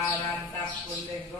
আরান্তাপ করলে গ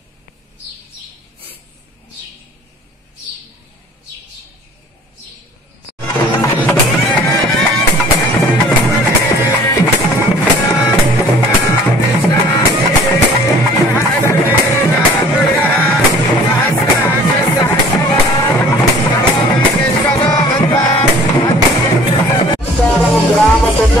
గ్రామ తొలి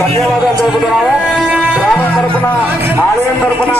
ధన్యవాదాలు తెలుపుతున్నాము. గ్రామం తరఫున ఆలయం తరఫున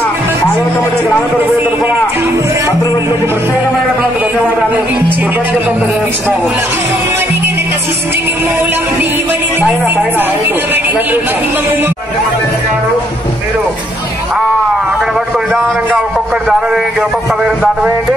ఆలయం కమిటీ గ్రామ తరఫు తరఫున మంత్రులకు ప్రత్యేకమైనటువంటి ధన్యవాదాలు కృతజ్ఞతలు తెలియజేస్తున్నాము. మీరు అక్కడ పట్టుకుని నిదానంగా ఒక్కొక్కటి దాటవేయండి ఒక్కొక్క వేరు దాటవేయండి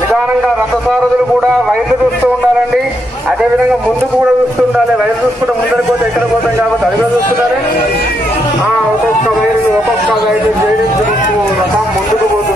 నిదానంగా రథసారథులు కూడా వైర్లు చూస్తూ ఉండాలండి అదేవిధంగా ముందుకు కూడా చూస్తూ ఉండాలి వైర్లు చూసుకుంటే ముందర పోతే ఎక్కడ పోతాం కాబట్టి అది చూస్తున్నారే చూస్తున్నారు ఆ, ఒక్కొక్క వైరు ఒక్కొక్క వైరు జయించుకుంటూ రథం ముందుకు పోతుంది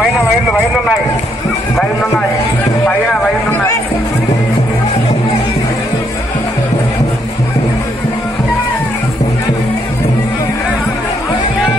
పైన రద్ద పైన వైర్లు వైర్లు ఉన్నాయి వైర్లు ఉన్నాయి పైన వైర్లు ఉన్నాయి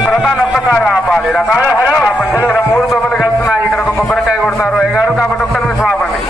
రథాన్ని ఒక్కసారి ఆపాలి రథాన్ని ఒక్కసారి ఆపండి ఇక్కడ మూడు తొమ్మిది కలుస్తున్నాయి ఇక్కడ ఒక కొబ్బరికాయ కొడతారు అయ్యగారు కాబట్టి ఒక్క నిమిషం ఆపండి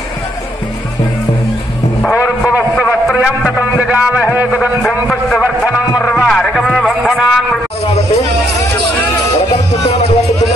భూర్భువస్సు వస్త్రయం తటం జగామహే సుగంధం పుష్పవర్ధనం మర్వారికమే బంధనాన్ కాబట్టి రథం చుట్టూ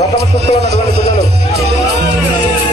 రథం చుట్టూ ఉన్నటువంటి పిల్లలు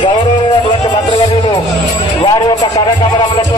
గౌరవమైనటువంటి మంత్రివర్యులు వారి యొక్క కార్యక్రమాలతో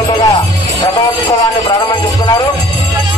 రథోత్సవాన్ని ప్రారంభిస్తున్నారు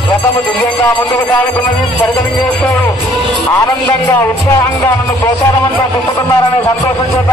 రథము దివ్యంగా ముందుకు సాగుతున్నది. పరిగణించేస్తాడు ఆనందంగా ఉత్సాహంగా నన్ను ప్రోత్సాహమంతా చూపుతున్నారనే సంతోషం చేత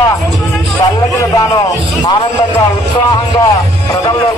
చల్లగిన తాను ఆనందంగా ఉత్సాహంగా రథంలో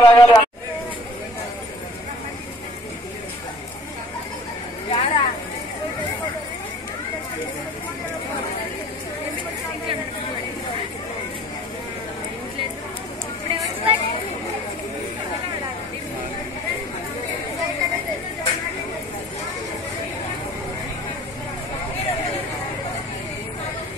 Layar.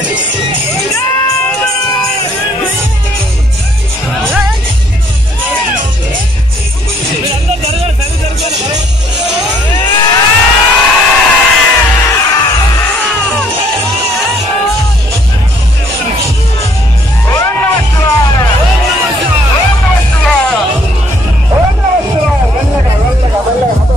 Yes.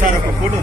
సార్ ఒక ఫోటో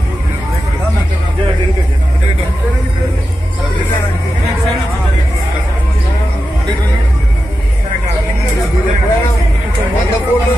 వంద ఫోటో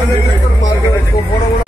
మార్కెట్ ఫోటో